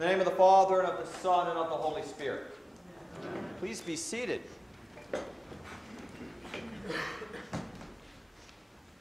In the name of the Father, and of the Son, and of the Holy Spirit. Please be seated.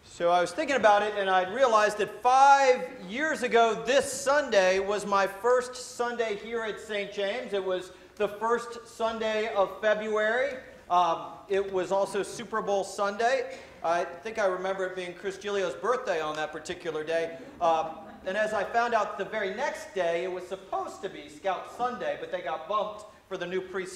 So I was thinking about it, and I realized that five years ago this Sunday was my first Sunday here at St. James. It was the first Sunday of February. Um, it was also Super Bowl Sunday. I think I remember it being Chris Giglio's birthday on that particular day. Um, and as I found out the very next day, it was supposed to be Scout Sunday, but they got bumped for the new priest's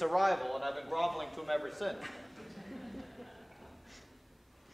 arrival, and I've been groveling to him ever since.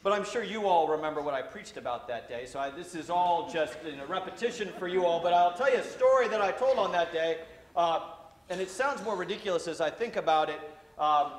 But I'm sure you all remember what I preached about that day, so I, this is all just a repetition for you all. But I'll tell you a story that I told on that day, uh, and it sounds more ridiculous as I think about it. Um,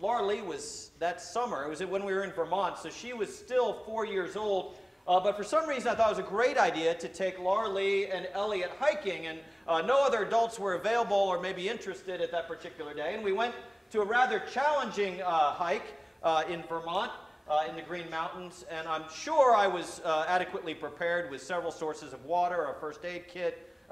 Laura Lee was that summer, it was when we were in Vermont, so she was still four years old. Uh, but for some reason, I thought it was a great idea to take Laura Lee and Elliot hiking, and uh, no other adults were available or maybe interested at that particular day. And we went to a rather challenging uh, hike uh, in Vermont. Uh, in the Green Mountains, and I'm sure I was uh, adequately prepared with several sources of water, a first aid kit,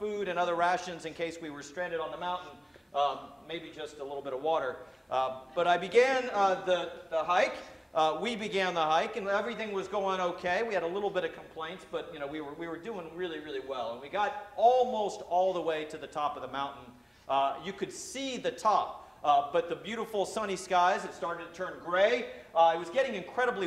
food, and other rations in case we were stranded on the mountain, um, maybe just a little bit of water. But I began the, the hike, uh, we began the hike and everything was going okay. We had a little bit of complaints, but you know we were we were doing really really well. And we got almost all the way to the top of the mountain. Uh, you could see the top. Uh, but the beautiful sunny skies had started to turn gray. Uh, it was getting incredibly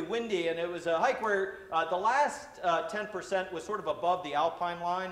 windy, and it was a hike where uh, the last 10% uh, was sort of above the alpine line.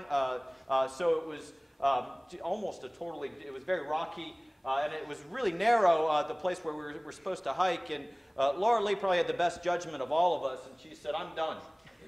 so it was um, almost a totally, it was very rocky. Uh, and it was really narrow, uh, the place where we were, were supposed to hike. And uh, Laura Lee probably had the best judgment of all of us, and she said, I'm done.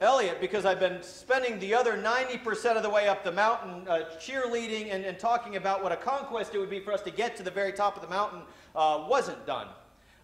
Elliot, because I've been spending the other 90% of the way up the mountain uh, cheerleading and, and, talking about what a conquest it would be for us to get to the very top of the mountain, uh, wasn't done.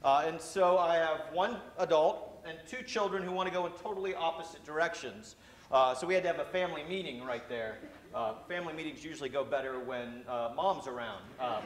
Uh, and so I have one adult and two children who want to go in totally opposite directions. Uh, so we had to have a family meeting right there. Uh, family meetings usually go better when uh, mom's around. Um,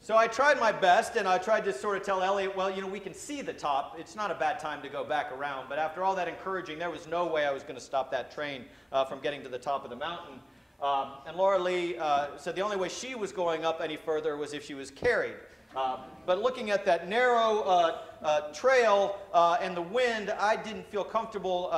so I tried my best, and I tried to sort of tell Elliot, well, you know, we can see the top. It's not a bad time to go back around. But after all that encouraging, there was no way I was going to stop that train uh, from getting to the top of the mountain. Um, and Laura Lee uh, said the only way she was going up any further was if she was carried. Uh, but looking at that narrow uh, uh, trail uh, and the wind, I didn't feel comfortable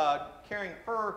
carrying her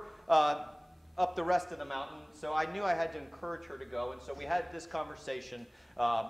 up the rest of the mountain. So I knew I had to encourage her to go. And so we had this conversation. Um,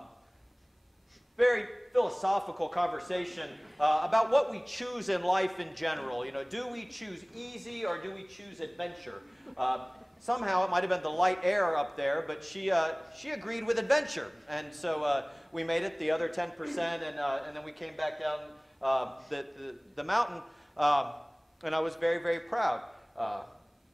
very philosophical conversation uh, about what we choose in life in general. You know, do we choose easy or do we choose adventure? Uh, somehow it might have been the light air up there, but she, uh, she agreed with adventure. And so uh, we made it the other 10%, and, uh, and then we came back down uh, the, the, the, mountain, um, and I was very, very proud.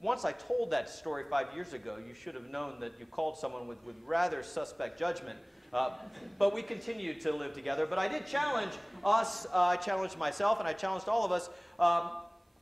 once I told that story five years ago, you should have known that you called someone with, with rather suspect judgment. Uh, but we continued to live together. But I did challenge us, uh, I challenged myself, and I challenged all of us um,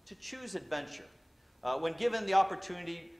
to choose adventure. Uh, when given the opportunity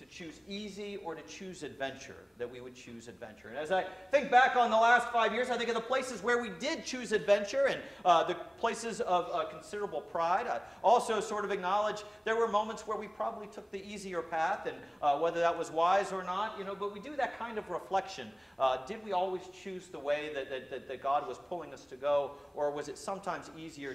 to choose easy or to choose adventure, that we would choose adventure. And as I think back on the last five years, I think of the places where we did choose adventure and uh, the places of uh, considerable pride. I also sort of acknowledge there were moments where we probably took the easier path, and uh, whether that was wise or not, you know, but we do that kind of reflection. Uh, did we always choose the way that, that, that, God was pulling us to go, or was it sometimes easier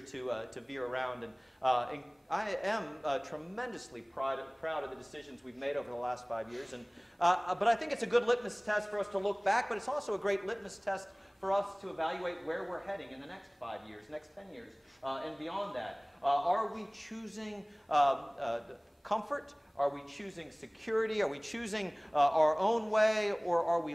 to, uh, to veer around? And, uh, and I am tremendously proud, proud of the decisions we've made over the last five years. And, uh, but I think it's a good litmus test for us to look back, but it's also a great litmus test for us to evaluate where we're heading in the next five years, next 10 years, uh, and beyond that. Uh, are we choosing um, uh, comfort? Are we choosing security? Are we choosing uh, our own way? Or are we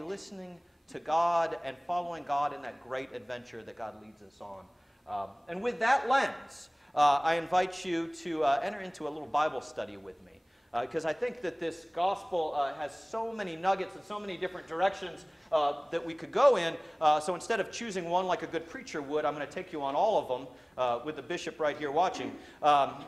listening to God and following God in that great adventure that God leads us on? Um, and with that lens, uh, I invite you to enter into a little Bible study with me because uh, I think that this gospel uh, has so many nuggets and so many different directions uh, that we could go in. So instead of choosing one like a good preacher would, I'm going to take you on all of them with the bishop right here watching. Um,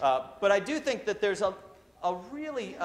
but I do think that there's a, a really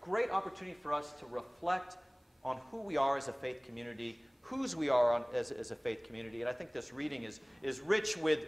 great opportunity for us to reflect on who we are as a faith community, whose we are on, as, as a faith community. And I think this reading is, is rich with,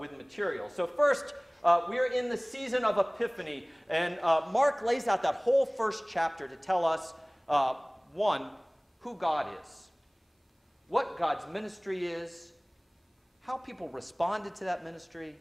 with material. So first, Uh, we are in the season of Epiphany, and uh, Mark lays out that whole first chapter to tell us uh, one, who God is, what God's ministry is, how people responded to that ministry,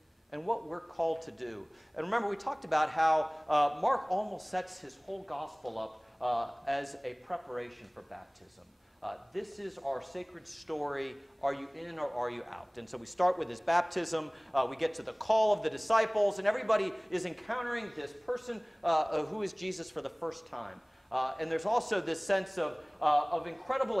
and what we're called to do. And remember, we talked about how uh, Mark almost sets his whole gospel up uh, as a preparation for baptism. Uh, this is our sacred story. Are you in or are you out? And so we start with his baptism. Uh, we get to the call of the disciples, and everybody is encountering this person uh, who is Jesus for the first time. Uh, and there's also this sense of, uh, of incredible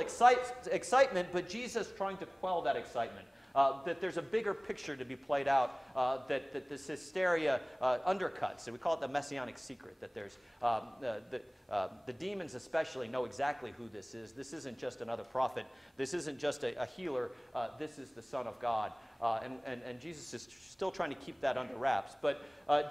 excite- excitement, but Jesus trying to quell that excitement. Uh, that there's a bigger picture to be played out uh, that, that this hysteria uh, undercuts. And we call it the messianic secret, that there's um, the, uh, the demons especially know exactly who this is. This isn't just another prophet. This isn't just a, a healer. Uh, this is the Son of God. Uh, and, and, and Jesus is still trying to keep that under wraps. But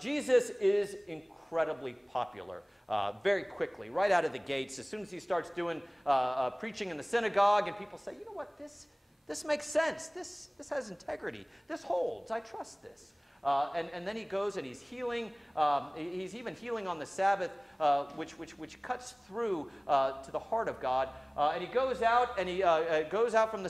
Jesus is incredibly popular. Uh, very quickly, right out of the gates. As soon as he starts doing uh, uh, preaching in the synagogue, and people say, you know what, this, this makes sense. This, this has integrity. This holds. I trust this. Uh, and, and then he goes and he's healing. Um, he's even healing on the Sabbath, uh, which, which, which cuts through uh, to the heart of God. Uh, and he goes out and he uh, uh, goes out from the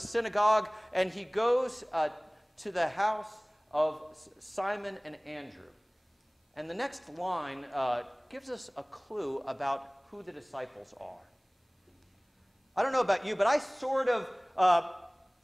synagogue and he goes to the house of Simon and Andrew. And the next line gives us a clue about who the disciples are. I don't know about you, but I sort of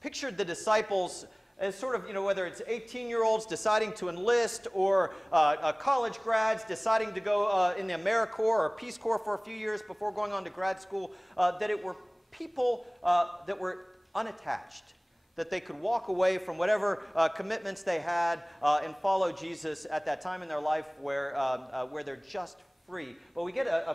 pictured the disciples as sort of, you know, whether it's 18 year olds deciding to enlist or uh, uh, college grads deciding to go uh, in the AmeriCorps or Peace Corps for a few years before going on to grad school, uh, that it were people uh, that were unattached. That they could walk away from whatever uh, commitments they had and follow Jesus at that time in their life where, um, where they're just free. But we get a, a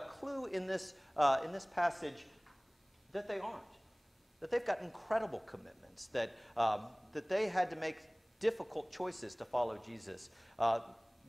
clue in this, in this passage that they aren't that they've got incredible commitments, that, um, that they had to make difficult choices to follow Jesus. Uh,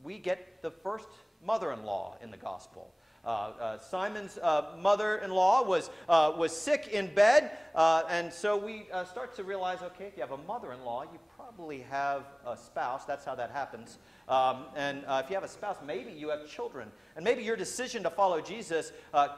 we get the first mother in law in the gospel. Uh, uh, Simon's uh, mother in law was, uh, was sick in bed, uh, and so we start to realize okay, if you have a mother in law, you probably have a spouse. That's how that happens. Um, and if you have a spouse, maybe you have children. And maybe your decision to follow Jesus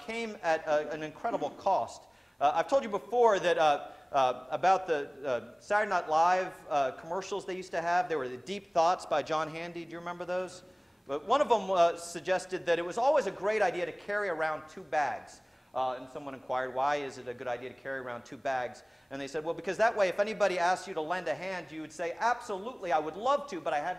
came at an incredible cost. Uh, I've told you before that uh, uh, about the uh, Saturday Night Live uh, commercials they used to have. There were the Deep Thoughts by John Handey. Do you remember those? But one of them uh, suggested that it was always a great idea to carry around two bags. and someone inquired, why is it a good idea to carry around two bags? And they said, well, because that way, if anybody asked you to lend a hand, you would say, absolutely, I would love to, but I have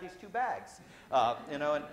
these two bags. you know, and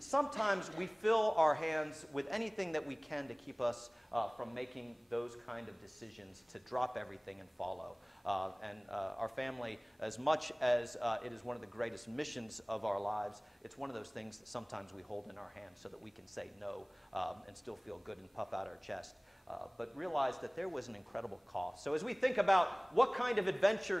sometimes we fill our hands with anything that we can to keep us uh, from making those kind of decisions to drop everything and follow. Uh, and uh, our family, as much as uh, it is one of the greatest missions of our lives, it's one of those things that sometimes we hold in our hands so that we can say no um, and still feel good and puff out our chest. Uh, but realize that there was an incredible cost. So, as we think about what kind of adventure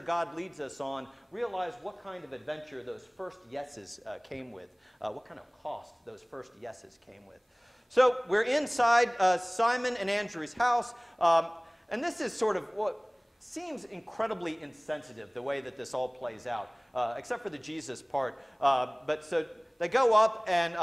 God leads us on, realize what kind of adventure those first yeses uh, came with, uh, what kind of cost those first yeses came with. So, we're inside uh, Simon and Andrew's house, um, and this is sort of what seems incredibly insensitive the way that this all plays out, uh, except for the Jesus part. but so they go up and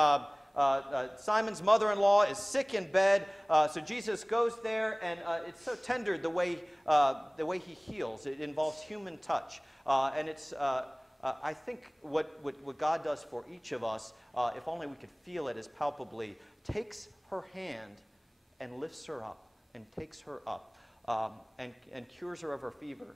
Simon's mother in law is sick in bed. Uh, so Jesus goes there, and uh, it's so tender the way, uh, the way he heals. It involves human touch. Uh, and it's, I think, what, what, what, God does for each of us, if only we could feel it as palpably, takes her hand and lifts her up and takes her up um, and, and cures her of her fever.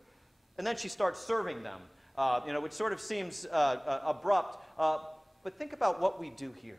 And then she starts serving them, you know, which sort of seems abrupt. but think about what we do here.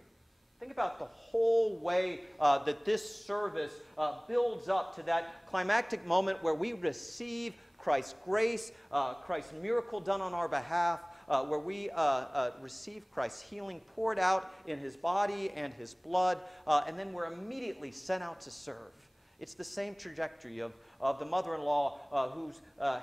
Think about the whole way uh, that this service uh, builds up to that climactic moment where we receive Christ's grace, uh, Christ's miracle done on our behalf, uh, where we uh, uh, receive Christ's healing poured out in his body and his blood, and then we're immediately sent out to serve. It's the same trajectory of, of the mother in law whose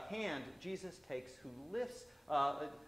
hand Jesus takes, who lifts,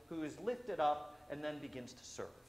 who is lifted up, and then begins to serve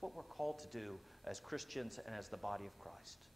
what we're called to do as Christians and as the body of Christ.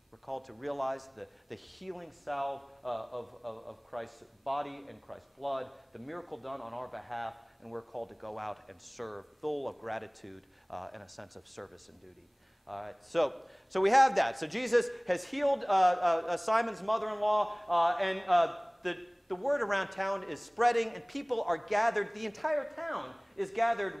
We're called to realize the, the healing salve uh, of, of, of Christ's body and Christ's blood, the miracle done on our behalf, and we're called to go out and serve, full of gratitude uh, and a sense of service and duty. All right, so, so we have that. So Jesus has healed uh, uh, uh Simon's mother in law, uh, and uh, the, the word around town is spreading, and people are gathered. The entire town is gathered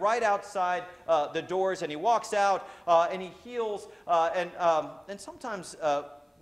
right outside uh, the doors, and he walks out and he heals. and, um, and sometimes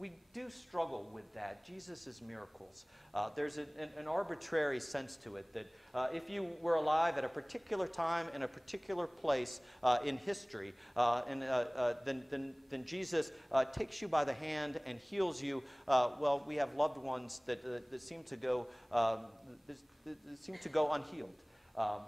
we do struggle with that. Jesus' miracles. Uh, there's an, an, arbitrary sense to it that uh, if you were alive at a particular time in a particular place uh, in history, uh, and, uh, uh, then, then, then Jesus takes you by the hand and heals you. well, we have loved ones that, that seem to go um, that, that seem to go unhealed. Um,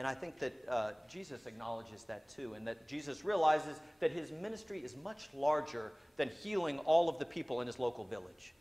and I think that uh, Jesus acknowledges that too, and that Jesus realizes that his ministry is much larger than healing all of the people in his local village.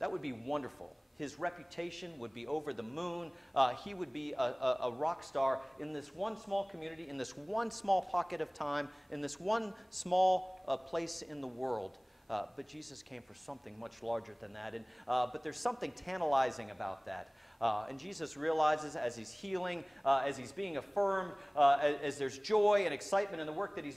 That would be wonderful. His reputation would be over the moon. Uh, he would be a, a, a, rock star in this one small community, in this one small pocket of time, in this one small uh, place in the world. Uh, but Jesus came for something much larger than that. And, uh, but there's something tantalizing about that. Uh, and Jesus realizes as he's healing, uh, as he's being affirmed, uh, as, as, there's joy and excitement in the work that he's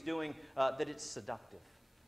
doing, uh, that it's seductive.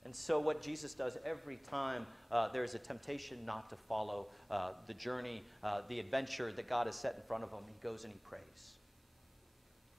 And so, what Jesus does every time uh, there is a temptation not to follow uh, the journey, the adventure that God has set in front of him, he goes and he prays.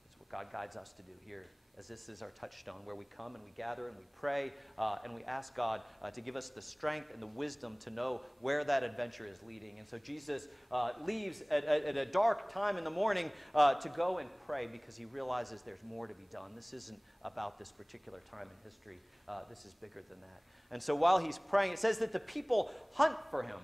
That's what God guides us to do here as this is our touchstone, where we come and we gather and we pray uh, and we ask God uh, to give us the strength and the wisdom to know where that adventure is leading. And so Jesus uh, leaves at, at, at, a dark time in the morning uh, to go and pray because he realizes there's more to be done. This isn't about this particular time in history, uh, this is bigger than that. And so while he's praying, it says that the people hunt for him.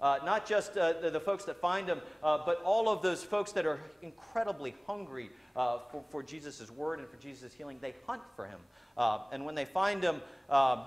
Uh, not just uh, the, the, folks that find him, uh, but all of those folks that are incredibly hungry uh, for, for Jesus' word and for Jesus' healing. They hunt for him. Uh, and when they find him, um,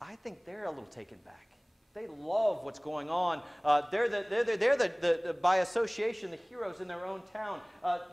I think they're a little taken back. They love what's going on. Uh, they're, the, they're, the, they're the, the, the, by association, the heroes in their own town.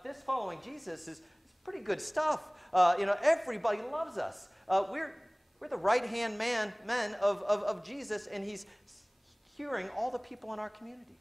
this following Jesus is, is pretty good stuff. you know, everybody loves us. we're, we're the right hand man men of, of, of Jesus, and he's curing all the people in our community.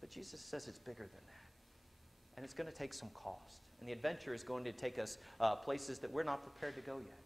But Jesus says it's bigger than that. And it's going to take some cost. And the adventure is going to take us uh, places that we're not prepared to go yet.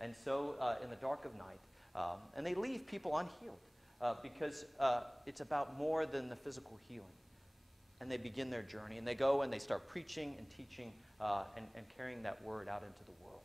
And so, uh, in the dark of night, um, and they leave people unhealed uh, because uh, it's about more than the physical healing. And they begin their journey, and they go and they start preaching and teaching uh, and, and carrying that word out into the world.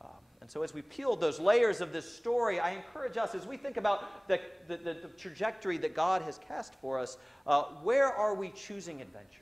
Um, and so, as we peel those layers of this story, I encourage us, as we think about the, the, the, trajectory that God has cast for us, uh, where are we choosing adventure?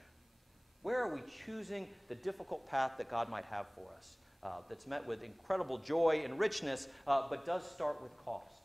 Where are we choosing the difficult path that God might have for us uh, that's met with incredible joy and richness, uh, but does start with cost?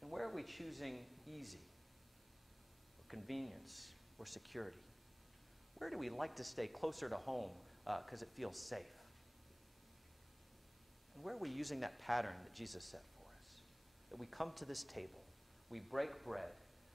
And where are we choosing easy, or convenience, or security? Where do we like to stay closer to home because uh, it feels safe? And where are we using that pattern that Jesus set for us? That we come to this table, we break bread,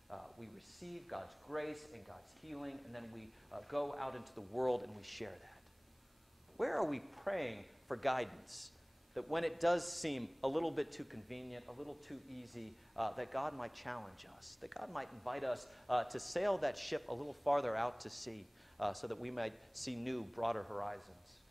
uh, we receive God's grace and God's healing, and then we uh, go out into the world and we share that. Where are we praying for guidance? That when it does seem a little bit too convenient, a little too easy, uh, that God might challenge us, that God might invite us uh, to sail that ship a little farther out to sea uh, so that we might see new, broader horizons.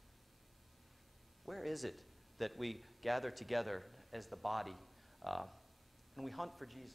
Where is it that we gather together as the body uh, and we hunt for Jesus.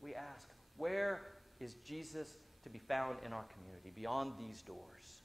We ask, where is Jesus to be found in our community beyond these doors?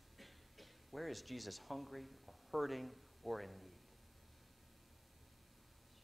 Where is Jesus hungry or hurting or in need?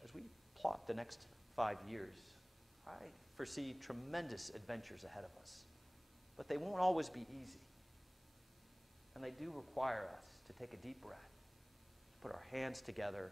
As we plot the next five years, I foresee tremendous adventures ahead of us. But they won't always be easy. And they do require us to take a deep breath put our hands together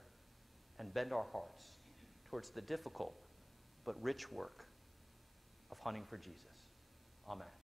and bend our hearts towards the difficult but rich work of hunting for Jesus. Amen.